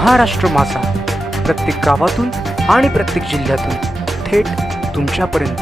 महाराष्ट्र मासा प्रत्येक गावातून आणि प्रत्येक जिल्ह्यातून थेट तुमच्यापर्यंत.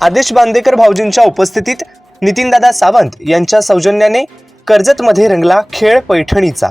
आदेश बांदेकर भाऊजींच्या उपस्थितीत नितीनदादा सावंत यांच्या सौजन्याने कर्जतमध्ये रंगला खेळ पैठणीचा.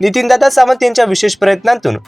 नितीनदादा सावंत यांच्या विशेष प्रयत्नांतून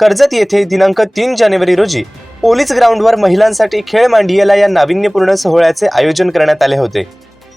कर्जत येथे दिनांक तीन जानेवारी रोजी पोलीस ग्राउंडवर महिलांसाठी खेळ मांडियाला या नाविन्यपूर्ण सोहळ्याचे आयोजन करण्यात आले होते.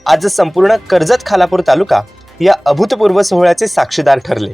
आज संपूर्ण कर्जत खालापूर तालुका या अभूतपूर्व सोहळ्याचे साक्षीदार ठरले.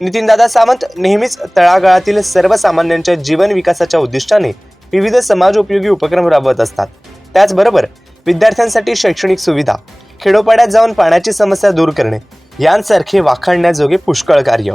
नितीनदादा सामंत नेहमीच तळागाळातील सर्वसामान्यांच्या जीवन विकासाच्या उद्दिष्टाने विविध समाजोपयोगी उपक्रम राबवत असतात. त्याचबरोबर विद्यार्थ्यांसाठी शैक्षणिक सुविधा खेडोपाड्यात जाऊन पाण्याची समस्या दूर करणे यांसारखे वाखाणण्याजोगे पुष्कळ कार्य.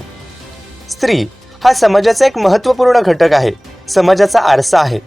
स्त्री हा समाजाचा एक महत्त्वपूर्ण घटक आहे समाजाचा आरसा आहे.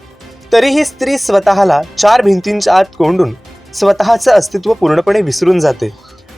तरीही स्त्री स्वतःला चार भिंतींच्या आत कोंडून स्वतःचं अस्तित्व पूर्णपणे विसरून जाते.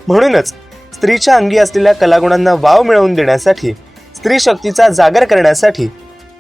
म्हणूनच स्त्रीच्या अंगी असलेल्या कलागुणांना वाव मिळवून देण्यासाठी स्त्री शक्तीचा जागर करण्यासाठी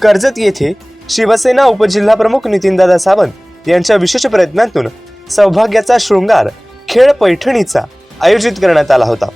कर्जत येथे शिवसेना उपजिल्हाप्रमुख नितीनदादा सावंत यांच्या विशेष प्रयत्नांतून सौभाग्याचा शृंगार खेळ पैठणीचा आयोजित करण्यात आला होता.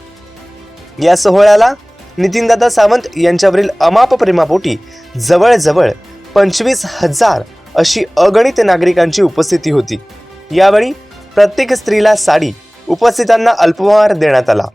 या सोहळ्याला नितीनदादा सावंत यांच्यावरील अमाप प्रेमापोटी जवळजवळ पंचवीस हजार अशी अगणित नागरिकांची उपस्थिती होती. यावेळी प्रत्येक स्त्रीला साडी उपस्थितांना अल्पहार देण्यात आला.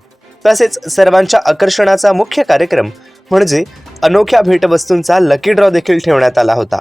तसेच सर्वांच्या आकर्षणाचा मुख्य कार्यक्रम म्हणजे अनोख्या भेटवस्तूंचा लकी ड्रॉ देखील ठेवण्यात आला होता.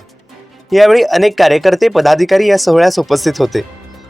यावेळी अनेक कार्यकर्ते पदाधिकारी या सोहळ्यास उपस्थित होते.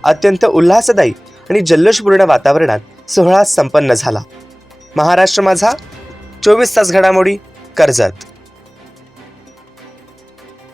अत्यंत उल्हासदायी आणि जल्लोषपूर्ण वातावरणात सोहळा संपन्न झाला. महाराष्ट्र माझा चोवीस तास घडामोडी कर्जत.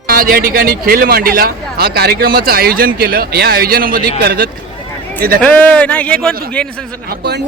आज या ठिकाणी खेल मांडीला हा कार्यक्रमाचं आयोजन केलं. या आयोजनामध्ये कर्जत हे आपण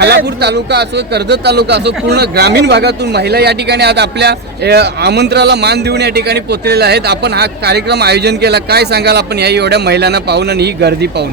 खालापूर तालुका असो कर्जत तालुका असो पूर्ण ग्रामीण भागातून महिला या ठिकाणी आज आपल्या अ, आमंत्रणाला मान देऊन या ठिकाणी पोचलेल्या आहेत. आपण हा कार्यक्रम आयोजन केला. काय सांगाल आपण या एवढ्या महिलांना पाहून आणि ही गर्दी पाहून?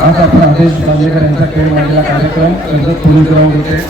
आज आपण आदेश बांदेकर यांचा खेळ मांडलेला कार्यक्रम कर्जत पोलीस ग्राउंड येथे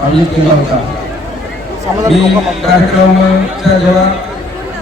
आयोजित केला होता. मी कार्यक्रमाच्या जेव्हा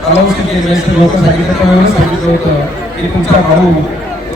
अनाऊन्स केली लोक सांगितलं एवढं सांगितलं होतं की तुमचा भाऊ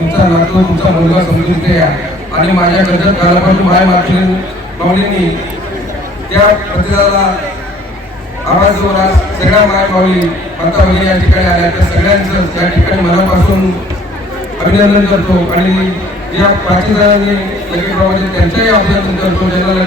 तुमचा नातू तुमचा मुलगा समजून घ्या आणि माझ्या कर्जत कालापासून माय मार्टिन माऊलींनी त्या प्रतिसादाला आवाज देऊन आज सगळ्या माय माऊली माता वगैरे या ठिकाणी आल्या. तर सगळ्यांचं त्या ठिकाणी मनापासून अभिनंदन करतो. आणि या प्राचीनांनी लगेप्रमाणे त्यांच्याही त्यांचंही अभिनंदन करतो. ज्यांना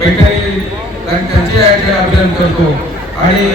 पैठणी आणि त्यांचे या ठिकाणी अभिनंदन करतो. आणि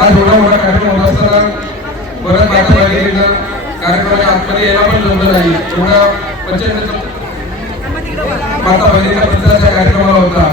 आज एवढा मोठा कार्यक्रम होत असताना परत माता वगैरे कार्यक्रमाच्या आतमध्ये यायला पण जमलं नाही. एवढा प्रचंड माता बहिणीचा प्रतिसाद कार्यक्रमाला होता.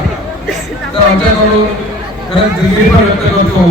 तर आमच्याकडून खरंच दिल्ली पण व्यक्त करतो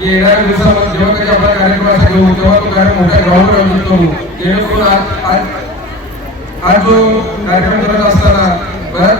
की येणाऱ्या दिवसामध्ये जेव्हा कधी आपला कार्यक्रम असा घेऊ तेव्हा तो कार्यक्रम मोठ्या ग्राउंडवर आयोजित करू जेणेकरून आज आज जो कार्यक्रम करत असताना बऱ्याच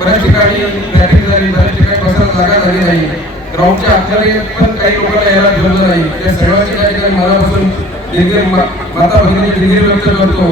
बऱ्याच ठिकाणी बॅटिंग झाली बऱ्याच ठिकाणी बसायला जागा झाली नाही. ग्राउंडच्या आतमध्ये पण काही लोकांना यायला ठेवलं नाही. त्या सर्वांची काही ठिकाणी मनापासून मा- माता भगिनी दिलगिरी व्यक्त करतो.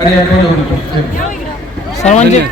आणि बोलतो सर्वांचे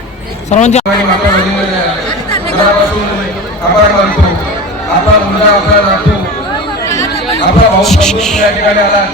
सर्वांचे माता भगिनींना मनापासून आभार मानतो. आपला मुलगा आपला नातू आपला भाऊ या ठिकाणी आला.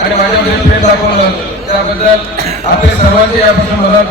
आणि माझ्यामध्ये प्रेम दाखवलं त्याबद्दल आपले सर्वांचे यापासून मनात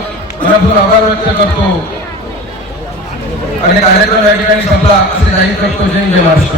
मनापासून आभार व्यक्त करतो. आणि कार्यक्रम या ठिकाणी संपला. असे जाहीर करतो जय जय महाराष्ट्र.